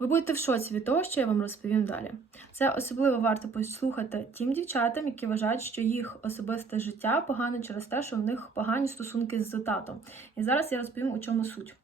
Ви будете в шоці від того, що я вам розповім далі. Це особливо варто послухати тим дівчатам, які вважають, що їх особисте життя погане через те, що в них погані стосунки з татом. І зараз я розповім, у чому суть.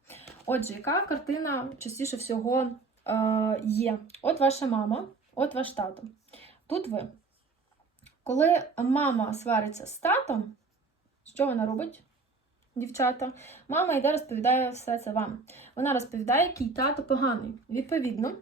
Отже, яка картина частіше всього е, є? От ваша мама, от ваш тато. Тут ви. Коли мама свариться з татом, що вона робить? Дівчата, мама йде розповідає все це вам. Вона розповідає, який тато поганий. Відповідно,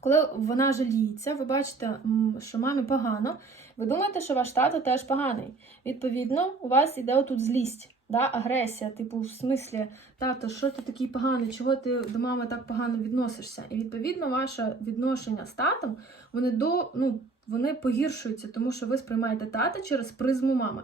коли вона жаліється, ви бачите, що мамі погано, ви думаєте, що ваш тато теж поганий. Відповідно, у вас іде отут злість, да? агресія, типу, в смислі, тато, що ти такий поганий, чого ти до мами так погано відносишся? І відповідно, ваше відношення з татом, вони до, ну, вони погіршуються, тому що ви сприймаєте тата через призму мами.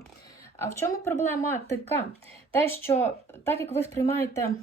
А в чому проблематика? Те, що так як ви сприймаєте е,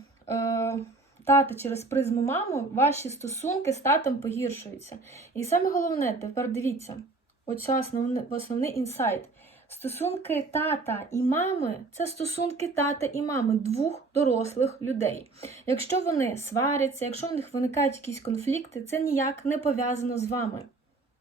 тата через призму мами, ваші стосунки з татом погіршуються. І саме головне, тепер дивіться, оце основний, основний інсайт. Стосунки тата і мами це стосунки тата і мами двох дорослих людей. Якщо вони сваряться, якщо в них виникають якісь конфлікти, це ніяк не пов'язано з вами.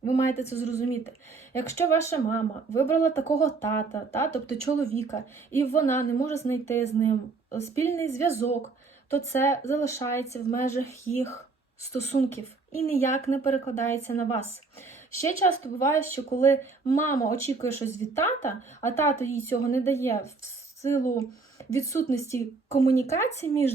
Ви маєте це зрозуміти. Якщо ваша мама вибрала такого тата, та, тобто чоловіка, і вона не може знайти з ним спільний зв'язок, то це залишається в межах їх стосунків і ніяк не перекладається на вас. Ще часто буває, що коли мама очікує щось від тата, а тато їй цього не дає в силу відсутності комунікації між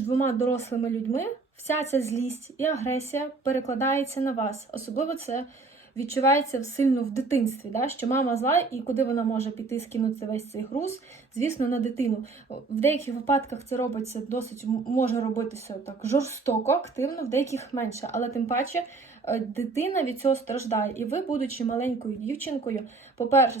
двома дорослими людьми, вся ця злість і агресія перекладається на вас. Особливо це відчувається сильно в дитинстві, да? що мама зла, і куди вона може піти скинути весь цей груз, звісно, на дитину. В деяких випадках це робиться досить може робитися так жорстоко, активно, в деяких менше, але тим паче. е, Дитина від цього страждає, і ви, будучи маленькою дівчинкою, по-перше,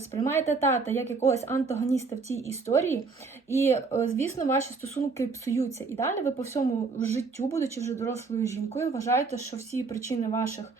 сприймаєте тата як якогось антагоніста в цій історії, і, е, звісно, ваші стосунки псуються. І далі ви по всьому життю, будучи вже дорослою жінкою, вважаєте, що всі причини ваших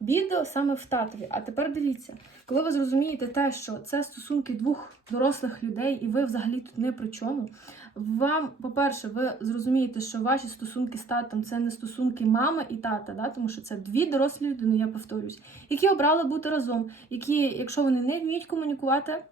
бід саме в татові. А тепер дивіться, коли ви зрозумієте те, що це стосунки двох дорослих людей, і ви взагалі тут не при чому. Вам, по-перше, ви зрозумієте, що ваші стосунки з татом це не стосунки мами і тата, да? тому що це дві дорослі людини, я повторюсь, які обрали бути разом, які, якщо вони не вміють комунікувати,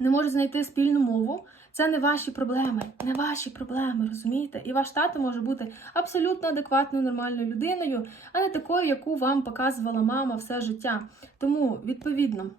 не можуть знайти спільну мову. Це не ваші проблеми, не ваші проблеми, розумієте? І ваш тато може бути абсолютно адекватною, нормальною людиною, а не такою, яку вам показувала мама все життя. Тому, відповідно,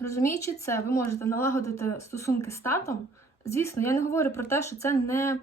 розуміючи це, ви можете налагодити стосунки з татом. Звісно, я не говорю про те, що це не.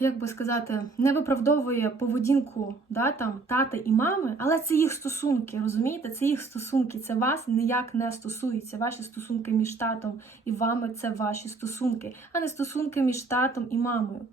Як би сказати, не виправдовує поведінку да, там, тата і мами, але це їх стосунки, розумієте? Це їх стосунки, це вас ніяк не стосується. Ваші стосунки між татом і вами це ваші стосунки, а не стосунки між татом і мамою.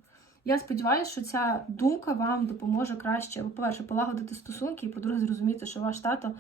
Я сподіваюся, що ця думка вам допоможе краще, по-перше, полагодити стосунки, і по-друге, зрозуміти, що ваш тато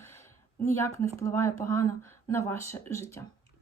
ніяк не впливає погано на ваше життя.